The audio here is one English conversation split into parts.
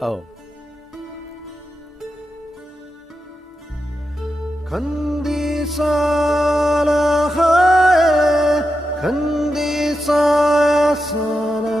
Oh. Khandi sala hai, khandi sala.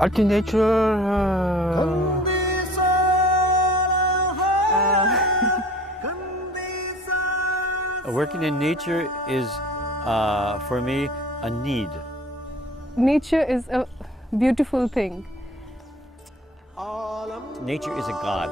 Art in nature. Uh, Working in nature is, uh, for me, a need. Nature is a beautiful thing. Nature is a god,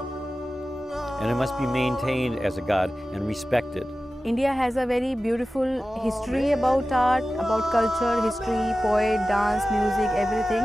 and it must be maintained as a god and respected. India has a very beautiful history about art, about culture, history, poet, dance, music, everything.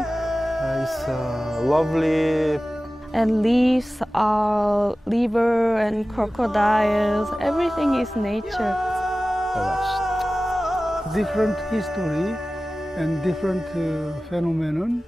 it's uh, lovely. and leaves are liver and crocodiles. Everything is nature. different history and different uh, phenomenon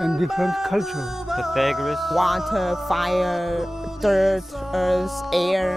and different culture. Pythagoras, water, fire, dirt, earth, air.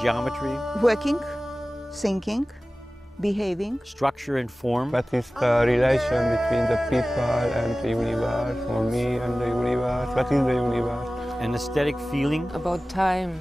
geometry, working, thinking, behaving. structure and form. What is the relation between the people and the universe, or me and the universe? What is the universe? An aesthetic feeling about time,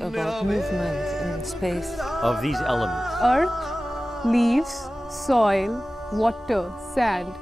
about movement in space. of these elements. Earth, leaves, soil, water, sand.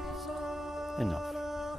Enough.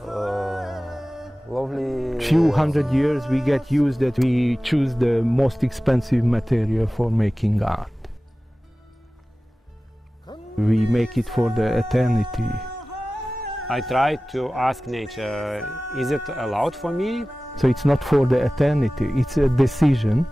Oh, lovely. few hundred years we get used that we choose the most expensive material for making art. We make it for the eternity. I try to ask nature, is it allowed for me? So it's not for the eternity, it's a decision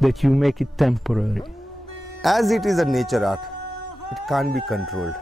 that you make it temporary. As it is a nature art, it can't be controlled.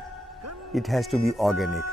It has to be organic.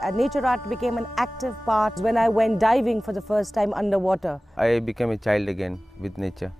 Uh, nature art became an active part when I went diving for the first time underwater. I became a child again with nature.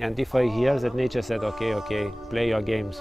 And if I hear that nature said, okay, okay, play your games,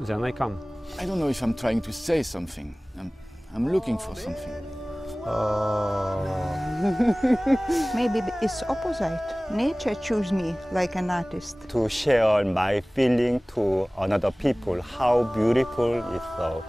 then I come. I don't know if I'm trying to say something. I'm, I'm looking for something. Oh. Maybe it's opposite. Nature chose me like an artist. to share my feeling to another people, how beautiful is the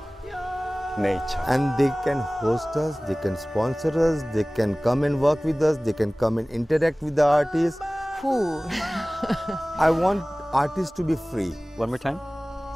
nature. And they can host us, they can sponsor us, they can come and work with us, they can come and interact with the artists. I want artists to be free. One more time.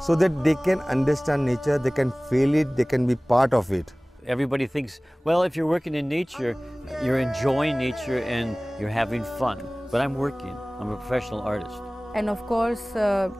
So that they can understand nature, they can feel it, they can be part of it. Everybody thinks, well, if you're working in nature, you're enjoying nature and you're having fun. But I'm working. I'm a professional artist. And of course, uh,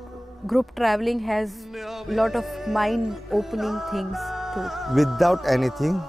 group traveling has a lot of mind-opening things too. Without anything,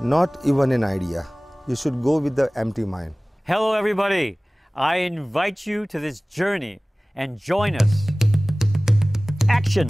not even an idea. You should go with the empty mind. Hello, everybody. I invite you to this journey and join us. Action!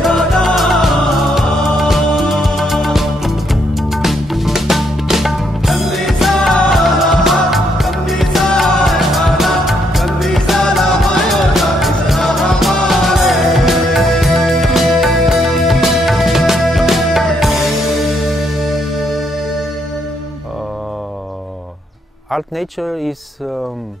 Art nature is um,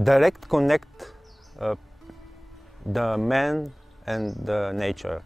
direct connect uh, the man and the nature.